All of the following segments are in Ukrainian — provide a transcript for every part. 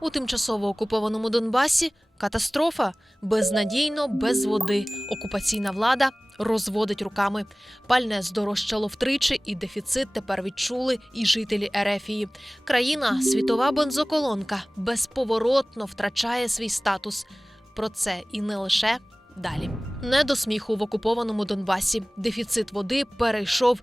У тимчасово окупованому Донбасі катастрофа безнадійно, без води. Окупаційна влада розводить руками. Пальне здорожчало втричі, і дефіцит тепер відчули і жителі Ерефії. Країна світова бензоколонка безповоротно втрачає свій статус. Про це і не лише далі. Не до сміху в окупованому Донбасі. Дефіцит води перейшов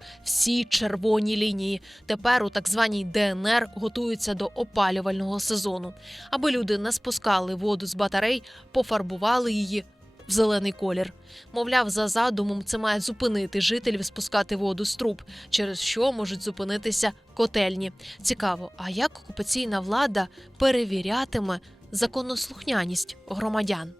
всі червоні лінії. Тепер у так званій ДНР готуються до опалювального сезону. Аби люди не спускали воду з батарей, пофарбували її в зелений колір. Мовляв, за задумом це має зупинити жителів спускати воду з труб, через що можуть зупинитися котельні. Цікаво, а як окупаційна влада перевірятиме законослухняність громадян?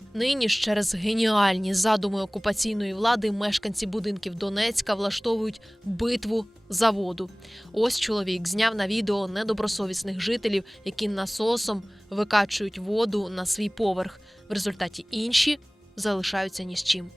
Нині ж через геніальні задуми окупаційної влади мешканці будинків Донецька влаштовують битву за воду. Ось чоловік зняв на відео недобросовісних жителів, які насосом викачують воду на свій поверх. В результаті інші залишаються ні з чим.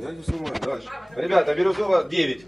Я не снимаю. Дальше. Ребята, Бирюзова 9.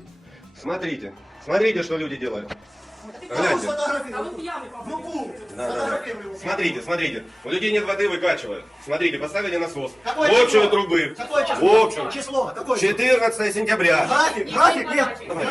Смотрите. Смотрите, что люди делают. Гляньте. Да, да, да. Смотрите, смотрите. У людей нет воды, выкачивают. Смотрите, поставили насос. Какое В общую число? трубы. Какое В число? общем. Число. Какое? число? 14 сентября. График, график, нет. Давай,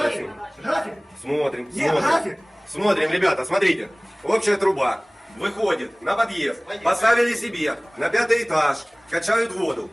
график. Смотрим, Нет, смотрим. график. Смотрим, ребята, смотрите. Общая труба. Выходит на подъезд. Поставили себе на пятый этаж. Качают воду.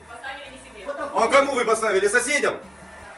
А кому вы поставили? Соседям?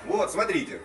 Вот, смотрите.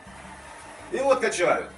И вот качают.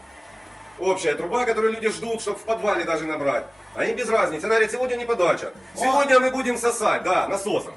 Общая труба, которую люди ждут, чтобы в подвале даже набрать. Они без разницы. Она говорит, сегодня не подача. Сегодня мы будем сосать, да, насосом.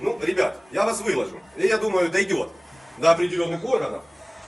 Ну, ребят, я вас выложу. И я думаю, дойдет до определенных органов.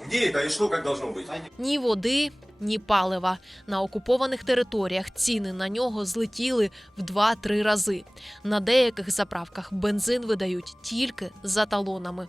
Где это и что, как должно быть. Ні води, ні палива. На окупованих територіях ціни на нього злетіли в 2-3 рази. На деяких заправках бензин видають тільки за талонами.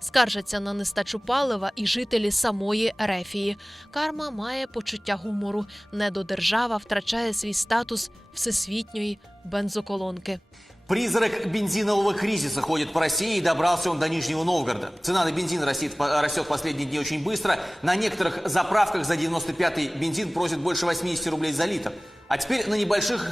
Скаржаться на нестачу палива і жителі самої Ерефії. Карма має почуття гумору. Недодержава втрачає свій статус всесвітньої бензоколонки. Призрак бензинового кризиса ходит по России и добрался он до Нижнего Новгорода. Цена на бензин растет, растет в последние дни очень быстро. На некоторых заправках за 95-й бензин просят больше 80 рублей за литр. А теперь на небольших,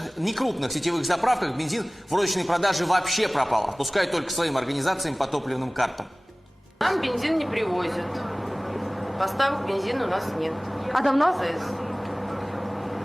некрупных сетевых заправках бензин в розничной продаже вообще пропал. Отпускают только своим организациям по топливным картам. Нам бензин не привозят. Поставок бензина у нас нет. А давно? ЗС.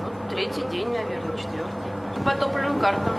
Ну, третий день, наверное, четвертый. По топливным картам.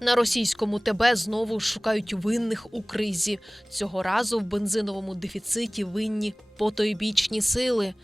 На російському ТБ знову шукають винних у кризі. Цього разу в бензиновому дефіциті винні потойбічні сили.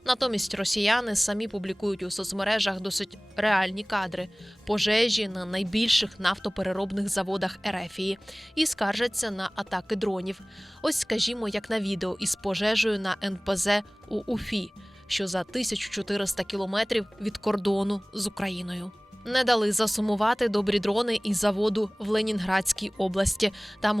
Натомість росіяни самі публікують у соцмережах досить реальні кадри пожежі на найбільших нафтопереробних заводах Ерефії і скаржаться на атаки дронів. Ось, скажімо, як на відео із пожежею на НПЗ у Уфі, що за 1400 кілометрів від кордону з Україною. Не дали засумувати добрі дрони із заводу в Ленінградській області. Там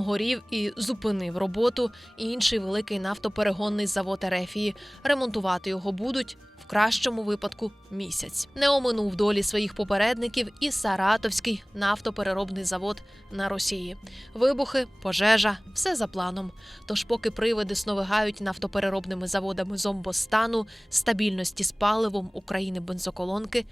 горів і зупинив роботу інший великий нафтоперегонний завод Ерефії. Ремонтувати його будуть в кращому випадку місяць. Не оминув долі своїх попередників і Саратовський нафтопереробний завод на Росії. Вибухи, пожежа, все за планом. Тож, поки привиди сновигають нафтопереробними заводами зомбостану, стабільності з паливом України бензоколонки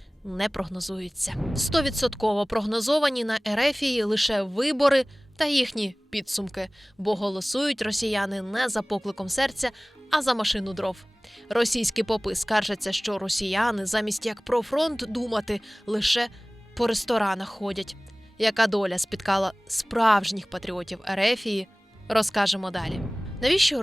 не прогнозується. Стовідсотково прогнозовані на Ерефії лише вибори та їхні підсумки, бо голосують росіяни не за покликом серця, а за машину дров. Російські попи скаржаться, що росіяни замість як про фронт думати лише по ресторанах ходять. Яка доля спіткала справжніх патріотів Ерефії, розкажемо далі. Навіщо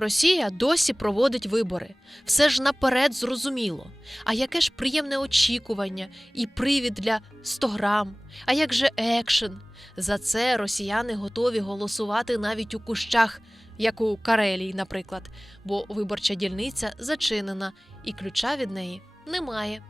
Росія досі проводить вибори? Все ж наперед зрозуміло. А яке ж приємне очікування і привід для 100 грам? А як же екшен? За це росіяни готові голосувати навіть у кущах, як у Карелії, наприклад, бо виборча дільниця зачинена і ключа від неї немає.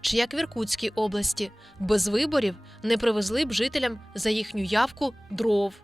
Чи як в Іркутській області без виборів не привезли б жителям за їхню явку дров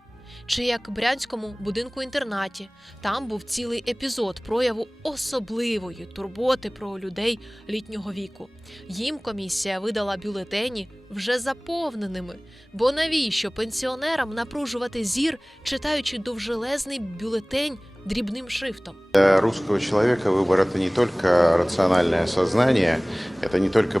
Чи як в Брянському будинку інтернаті там був цілий епізод прояву особливої турботи про людей літнього віку. Їм комісія видала бюлетені вже заповненими. Бо навіщо пенсіонерам напружувати зір, читаючи довжелезний бюлетень дрібним шрифтом? Для русского человека выбор это не только рациональное сознание, это не только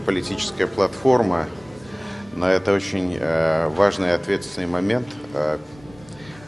политическая платформа, но это очень э, важный и ответственный момент, э,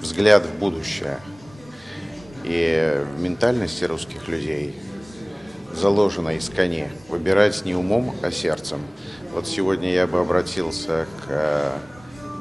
взгляд в будущее. И в ментальности русских людей заложено искренне выбирать не умом, а сердцем. Вот сегодня я бы обратился к э,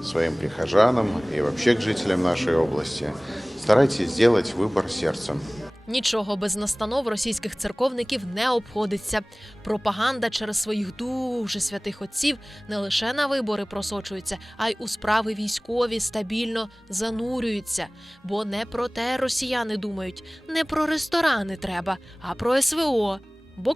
своим прихожанам и вообще к жителям нашей области. Старайтесь сделать выбор сердцем. Нічого без настанов російських церковників не обходиться. Пропаганда через своїх дуже святих отців не лише на вибори просочується, а й у справи військові стабільно занурюються. Бо не про те росіяни думають, не про ресторани треба, а про СВО. Бо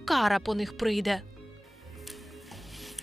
кара по них прийде.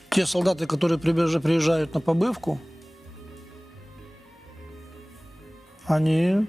те солдаты, которые прибеж- приезжают на побывку, они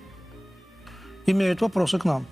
имеют вопросы к нам.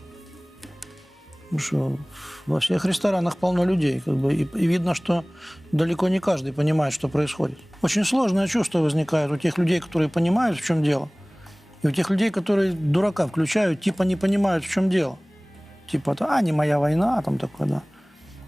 Потому что во всех ресторанах полно людей, как бы, и, и видно, что далеко не каждый понимает, что происходит. Очень сложное чувство возникает у тех людей, которые понимают, в чем дело, и у тех людей, которые дурака включают, типа не понимают, в чем дело. Типа, а, не моя война, там такое, да.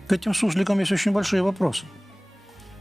К этим сусликам есть очень большие вопросы.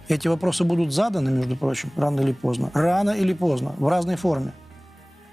Эти вопросы будут заданы, между прочим, рано или поздно. Рано или поздно, в разной форме.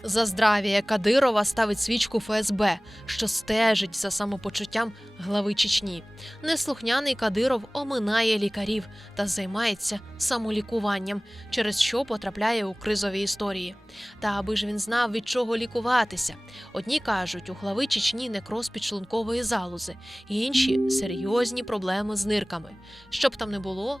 За здрав'я Кадирова ставить свічку ФСБ, що стежить за самопочуттям глави Чечні. Неслухняний Кадиров оминає лікарів та займається самолікуванням, через що потрапляє у кризові історії. Та аби ж він знав, від чого лікуватися. Одні кажуть, у глави Чечні некроз підшлункової залози, інші серйозні проблеми з нирками. Щоб там не було,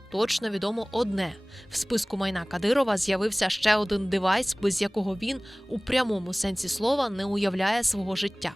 точно відомо одне: в списку майна Кадирова з'явився ще один девайс, без якого він у прямому сенсі слова не уявляє свого життя.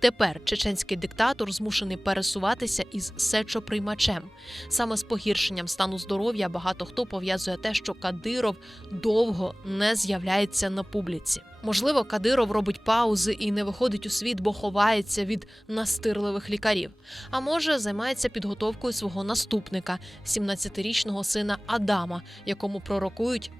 Тепер чеченський диктатор змушений пересуватися із сечоприймачем. Саме з погіршенням стану здоров'я багато хто пов'язує те, що Кадиров довго не з'являється на публіці. Можливо, Кадиров робить паузи і не виходить у світ, бо ховається від настирливих лікарів. А може, займається підготовкою свого наступника, 17-річного сина Адама, якому пророкують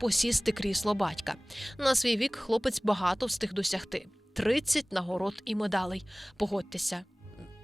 посісти крісло батька. На свій вік хлопець багато встиг досягти: 30 нагород і медалей. Погодьтеся,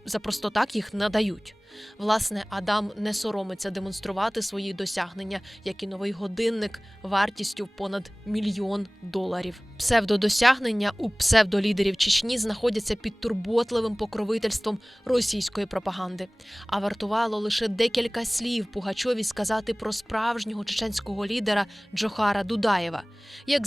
за просто так їх надають. Власне, Адам не соромиться демонструвати свої досягнення, як і новий годинник вартістю понад мільйон доларів. Псевдодосягнення у псевдолідерів Чечні знаходяться під турботливим покровительством російської пропаганди. А вартувало лише декілька слів Пугачові сказати про справжнього чеченського лідера Джохара Дудаєва, як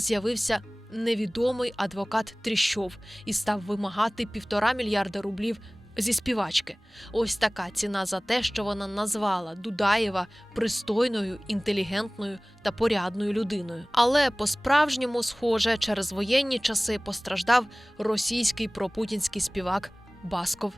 з'явився невідомий адвокат Тріщов і став вимагати півтора мільярда рублів зі співачки. Ось така ціна за те, що вона назвала Дудаєва пристойною, інтелігентною та порядною людиною. Але по-справжньому, схоже, через воєнні часи постраждав російський пропутінський співак Басков.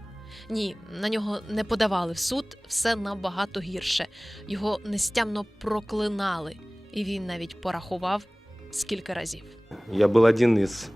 Ні, на нього не подавали в суд, все набагато гірше. Його нестямно проклинали, і він навіть порахував скільки разів. Я был один из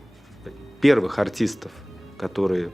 первых артистов, которые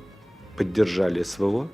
поддержали СВО.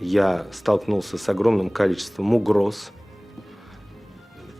Я столкнулся с огромным количеством угроз.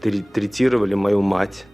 Тре- Третировали мою мать.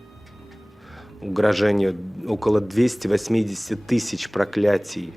Угрожение около 280 тысяч проклятий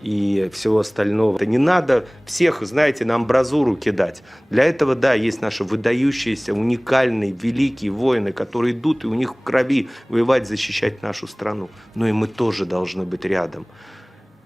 и всего остального. Это не надо всех, знаете, на амбразуру кидать. Для этого, да, есть наши выдающиеся, уникальные, великие воины, которые идут, и у них в крови воевать, защищать нашу страну. Но и мы тоже должны быть рядом.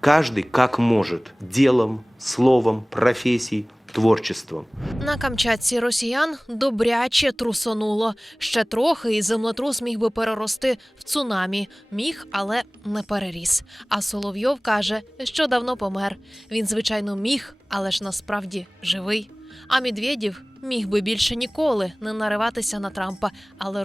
Каждый как может. Делом, словом, профессией, творчеством. На Камчатці росіян добряче трусонуло. Ще трохи і землетрус міг би перерости в цунамі. Міг, але не переріс. А Соловйов каже, що давно помер. Він, звичайно, міг, але ж насправді живий. А Медведєв міг би більше ніколи не нариватися на Трампа, але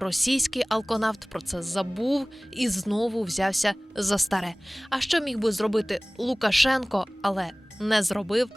російський алконавт про це забув і знову взявся за старе. А що міг би зробити Лукашенко, але не зробив?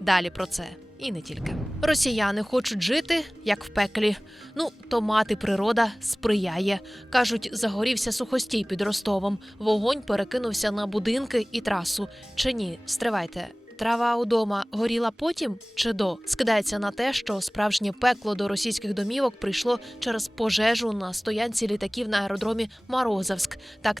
Далі про це і не тільки. Росіяни хочуть жити як в пеклі. Ну, то мати природа сприяє. Кажуть, загорівся сухостій під Ростовом. Вогонь перекинувся на будинки і трасу. Чи ні, стривайте. Трава удома горіла потім чи до скидається на те, що справжнє пекло до російських домівок прийшло через пожежу на стоянці літаків на аеродромі Морозовськ. Так,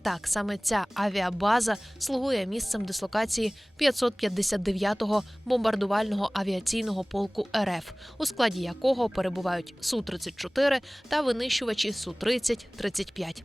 так, саме ця авіабаза слугує місцем дислокації 559-го бомбардувального авіаційного полку РФ, у складі якого перебувають су 34 та винищувачі су 30 35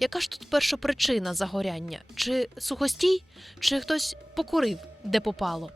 Яка ж тут перша причина загоряння? Чи сухостій, чи хтось покурив, де попало?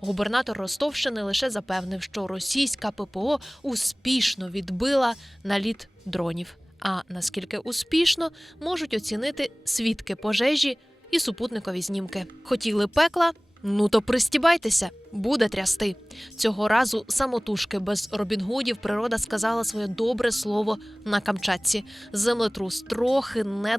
Губернатор Ростовщини лише запевнив, що російська ППО успішно відбила наліт дронів. А наскільки успішно можуть оцінити свідки пожежі і супутникові знімки. Хотіли пекла? Ну то пристібайтеся, буде трясти. Цього разу самотужки без Робінгудів природа сказала своє добре слово на Камчатці. Землетрус трохи не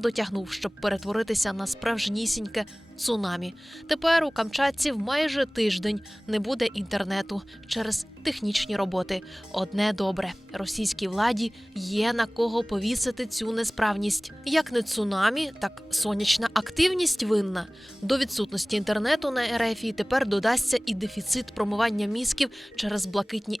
дотягнув, щоб перетворитися на справжнісіньке цунамі. Тепер у Камчатців майже тиждень не буде інтернету через технічні роботи. Одне добре, російській владі є на кого повісити цю несправність. Як не цунамі, так сонячна активність винна. До відсутності інтернету на РФ тепер додасться і дефіцит промивання мізків через блакитні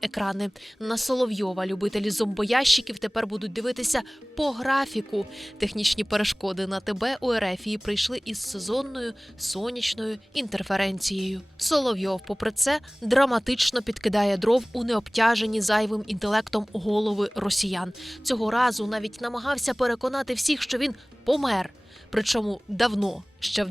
екрани. На Соловйова любителі зомбоящиків тепер будуть дивитися по графіку. Технічні перешкоди на ТБ у РФ прийшли із сезонною сонячною інтерференцією. Соловйов, попри це, драматично підкидає дров у необтяжені зайвим інтелектом голови росіян. Цього разу навіть намагався переконати всіх, що він помер. Причому давно, ще в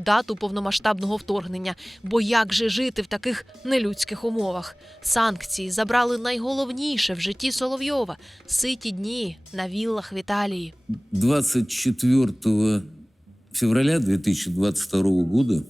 дату повномасштабного вторгнення. Бо як же жити в таких нелюдських умовах? Санкції забрали найголовніше в житті Соловйова ситі дні на віллах в Італії. 24 февраля 2022 года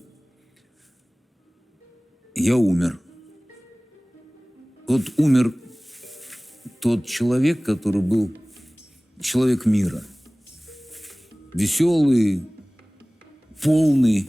я умер. Вот умер тот человек, который был человек мира. Веселый, полный,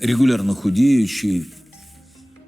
регулярно худеющий,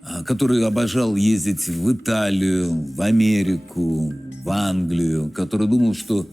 а, который обожал ездить в Италию, в Америку, в Англию, который думал, что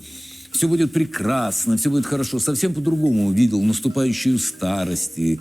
все будет прекрасно, все будет хорошо. Совсем по-другому видел наступающую старость и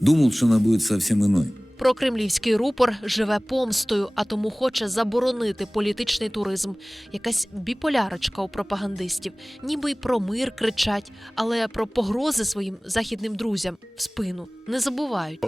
думал, что она будет совсем иной. Прокремлівський рупор живе помстою, а тому хоче заборонити політичний туризм. Якась біполярочка у пропагандистів, ніби й про мир кричать, але про погрози своїм західним друзям в спину не забувають.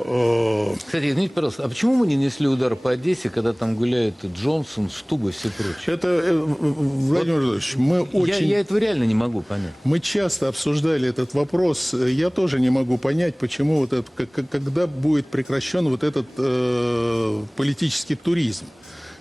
Кстати, извините, пожалуйста, а почему мы не несли удар по Одессе, когда там гуляют Джонсон, Стуба и все прочие? Это, э, Владимир Владимирович, мы Я, очень... я этого реально не могу понять. Мы часто обсуждали этот вопрос. Я тоже не могу понять, почему вот это, к- к- когда будет прекращен вот этот э, политический туризм.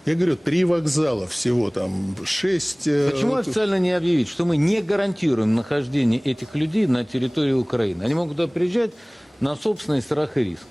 Я говорю, три вокзала всего, там, шесть... э, Почему вот- официально не объявить, что мы не гарантируем нахождение этих людей на территории Украины? Они могут туда приезжать на собственный страх и риск.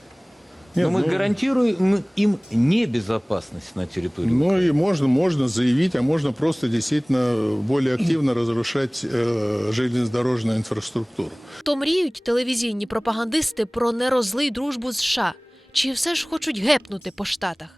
Но Нет, мы ну- гарантируем им небезопасность на территории Ну Украины. и можно, можно заявить, а можно просто действительно более активно разрушать э, железнодорожную инфраструктуру. То мріють телевізійні пропагандисти про нерозлий дружбу з США. Чи все ж хочуть гепнути по штатах?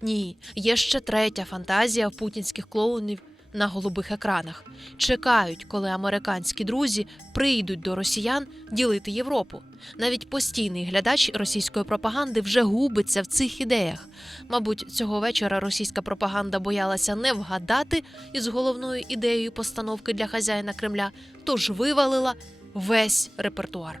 Ні, є ще третя фантазія в путінських клоунів на голубих екранах. Чекають, коли американські друзі прийдуть до росіян ділити Європу. Навіть постійний глядач російської пропаганди вже губиться в цих ідеях. Мабуть, цього вечора російська пропаганда боялася не вгадати із головною ідеєю постановки для хазяїна Кремля, тож вивалила весь репертуар.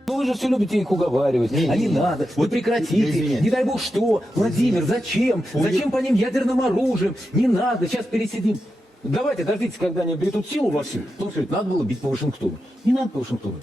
Ну вы же все любите их уговаривать. а не надо. Вы прекратите. Не дай бог что. Владимир, зачем? Зачем по ним ядерным оружием? Не надо. Сейчас пересидим. Давайте, дождитесь, когда они обретут силу во всю. Потом скажут, надо было бить по Вашингтону. Не надо по Вашингтону.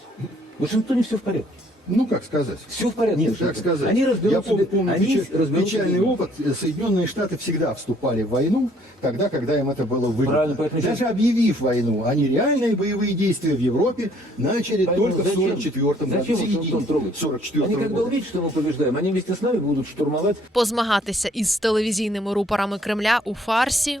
В Вашингтоне все в порядке Ну, как сказать? Все в порядке. Нет, как сказать? Они Я разберутся. помню, помню они печаль- разберутся. печальный опыт. Соединенные Штаты всегда вступали в войну тогда, когда им это было выгодно. Правильно, поэтому Даже сейчас- объявив войну, они реальные боевые действия в Европе начали Поэтому только в зачем- 44 году. Зачем в середине Вашингтон трогать? 44 Они когда года. увидят, что мы побеждаем, они вместе с нами будут штурмовать Позмагатися із телевізійними рупорами Кремля у фарсі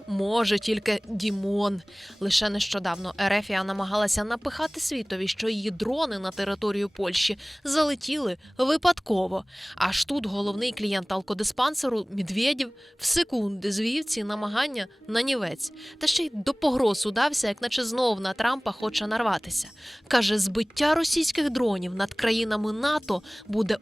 може тільки Дімон. Лише нещодавно Ерефія намагалася напихати світові, що її дрони на територію Польщі залетіли випадково. Аж тут головний клієнт алкодиспансеру Медведєв в секунди звів ці намагання на нівець. Та ще й до погроз удався, як наче знов на Трампа хоче нарватися. Каже, збиття російських дронів над країнами НАТО буде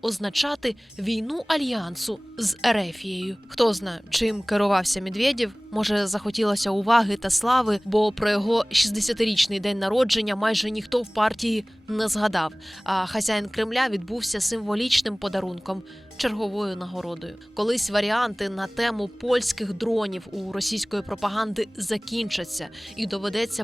означати війну альянсу з Ерефією. Хто знає, чим керувався Медведєв, може захотілося уваги та слави, бо про його 60-річний день народження майже ніхто в партії не згадав. А хазяїн Кремля відбувся символічним подарунком. Черговою нагородою. Колись варіанти на тему польських дронів у російської пропаганди закінчаться і доведеться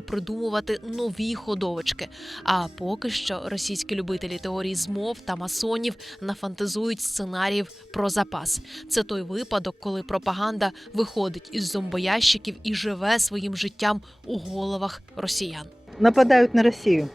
придумувати нові ходовочки. А поки що російські любителі теорії змов та масонів нафантазують сценаріїв про запас. Це той випадок, коли пропаганда виходить із зомбоящиків і живе своїм життям у головах росіян. нападают на Россию,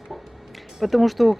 потому что у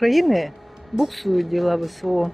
Буксуют дела в СВО.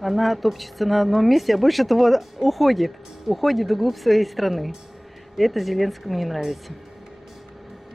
Она топчется на одном месте, а больше того уходит, уходит вглубь своей страны. Это Зеленскому не нравится.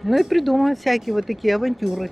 Ну и придумывают всякие вот такие авантюры.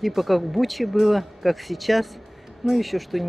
Типа как в Буче было, как сейчас, ну і ще щось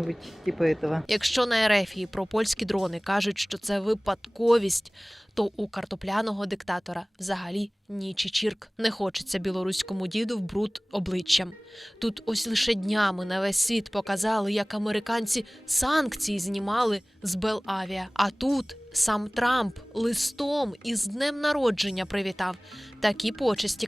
типу цього. Якщо на Ерефії про польські дрони кажуть, що це випадковість, то у картопляного диктатора взагалі ні чірк. Не хочеться білоруському діду в бруд обличчям. Тут ось лише днями на весь світ показали, як американці санкції знімали з Белавіа. А тут сам Трамп листом із днем народження привітав. Такі почесті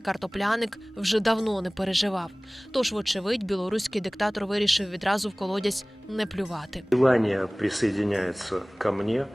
картопляник вже давно не переживав. Тож, вочевидь, білоруський диктатор вирішив відразу в колодязь не плювати. Желание присоединяется ко мне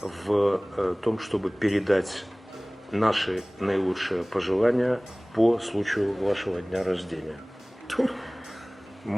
в э, том, чтобы передать наши наилучшие пожелания по случаю вашего дня рождения.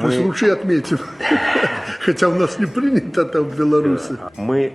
По случаю отметим. Хотя у нас не принято там в Беларуси. Мы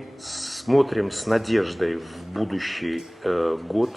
смотрим с надеждой в будущий э, год.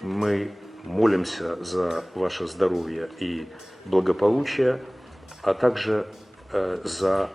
Мы молимся за ваше здоровье и благополучие, а также э, за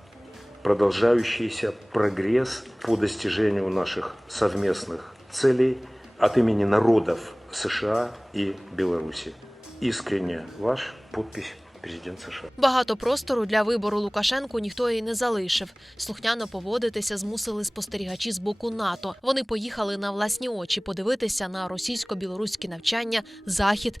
продолжающийся прогресс по достижению наших совместных целей от имени народов США и Беларуси. Искренне ваш подпись президент США. Багато простору для вибору Лукашенку ніхто і не залишив. Слухняно поводитися змусили спостерігачі з боку НАТО. Вони поїхали на власні очі подивитися на російсько-білоруські навчання Захід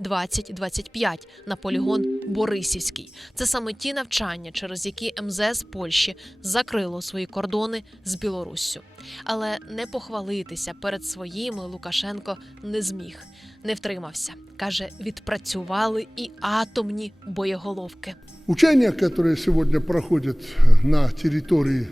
2025 на полігон Борисівський. Це саме ті навчання, через які МЗС Польщі закрило свої кордони з Білоруссю. Але не похвалитися перед своїми Лукашенко не зміг, не втримався. каже, відпрацювали і атомні боєголовки. Учения, которые сегодня проходят на территории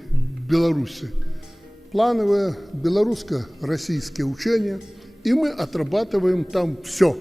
Беларуси, плановые белорусско-российские учения, и мы отрабатываем там все.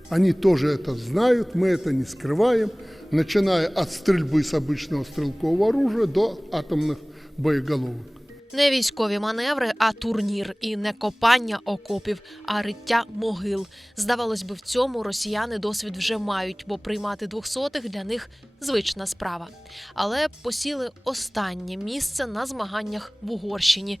Они тоже это знают, мы это не скрываем, начиная от стрельбы с обычного стрелкового оружия до атомных боеголовок. Не військові маневри, а турнір і не копання окопів, а риття могил. Здавалось би, в цьому росіяни досвід вже мають, бо приймати двохсотих для них звична справа. Але посіли останнє місце на змаганнях в Угорщині,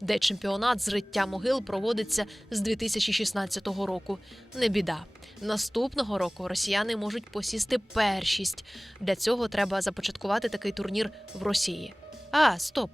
де чемпіонат з риття могил проводиться з 2016 року. Не біда. Наступного року росіяни можуть посісти першість. Для цього треба започаткувати такий турнір в Росії. А, стоп!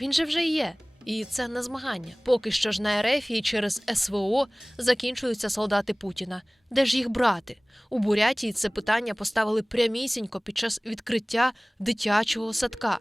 Він же вже є. І це не змагання. Поки що ж на РФ і через СВО закінчуються солдати Путіна. Де ж їх брати? У Бурятії це питання поставили прямісінько під час відкриття дитячого садка.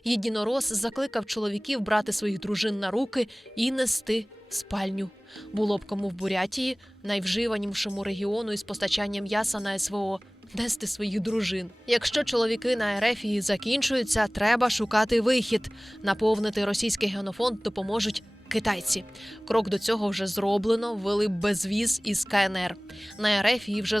Єдинорос закликав чоловіків брати своїх дружин на руки і нести спальню. Було б кому в Бурятії, найвживанішому регіону із постачанням м'яса на СВО, нести своїх дружин. Якщо чоловіки на Ерефії закінчуються, треба шукати вихід. Наповнити російський генофонд допоможуть. Китайці крок до цього вже зроблено. Ввели безвіз із КНР. На Ерефії вже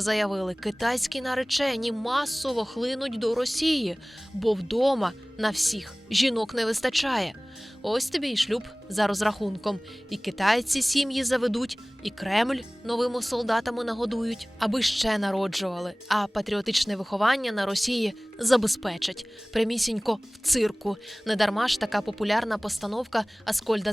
заявили, китайські наречені масово хлинуть до Росії, бо вдома на всіх. Жінок не вистачає. Ось тобі й шлюб за розрахунком. І китайці сім'ї заведуть, і Кремль новими солдатами нагодують, аби ще народжували. А патріотичне виховання на Росії забезпечать прямісінько в цирку. Недарма ж така популярна постановка Аскольда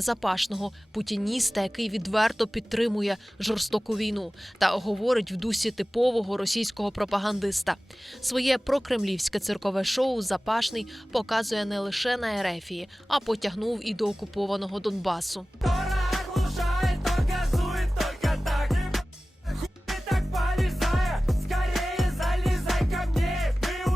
Запашного, путініста, який відверто підтримує жорстоку війну та говорить в дусі типового російського пропагандиста. Своє прокремлівське циркове шоу Запашний показує не лише на Ерефії, а потягнув і до окупованого Донбасу.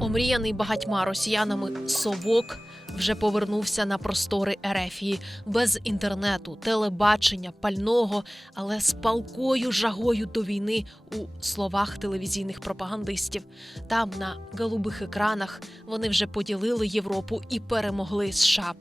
Омріяний багатьма росіянами совок вже повернувся на простори Ерефії без інтернету, телебачення, пального, але з палкою жагою до війни у словах телевізійних пропагандистів. Там, на голубих екранах, вони вже поділили Європу і перемогли США.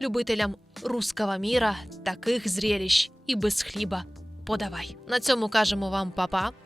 Любителям руского міра таких зрелищ і без хліба подавай. На цьому кажемо вам па-па.